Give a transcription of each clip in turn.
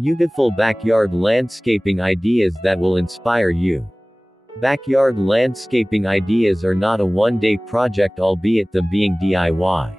Beautiful backyard landscaping ideas that will inspire you. Backyard landscaping ideas are not a one-day project albeit them being DIY.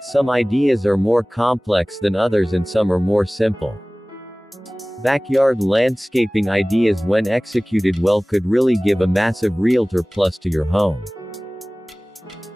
Some ideas are more complex than others and some are more simple. Backyard landscaping ideas when executed well could really give a massive realtor plus to your home.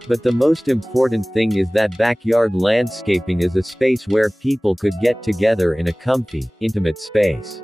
But the most important thing is that backyard landscaping is a space where people could get together in a comfy, intimate space.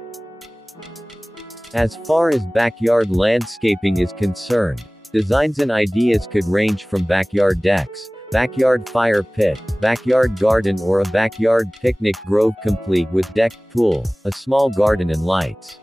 As far as backyard landscaping is concerned, designs and ideas could range from backyard decks, backyard fire pit, backyard garden or a backyard picnic grove complete with decked pool, a small garden and lights.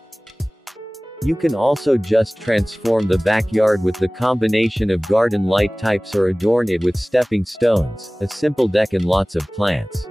You can also just transform the backyard with the combination of garden light types or adorn it with stepping stones, a simple deck and lots of plants.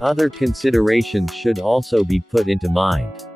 Other considerations should also be put into mind.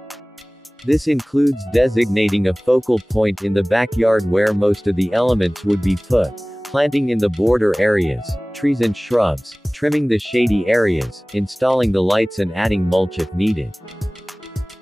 This includes designating a focal point in the backyard where most of the elements would be put, planting in the border areas, trees and shrubs, trimming the shady areas, installing the lights and adding mulch if needed.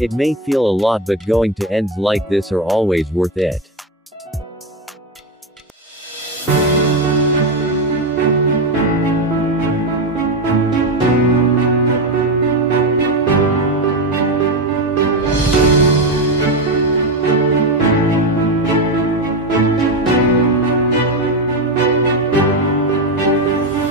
It may feel a lot but going to ends like this are always worth it.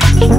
Thank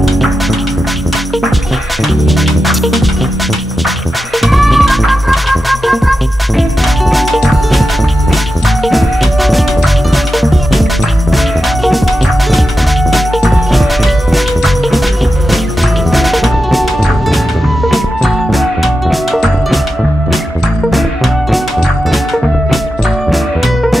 you.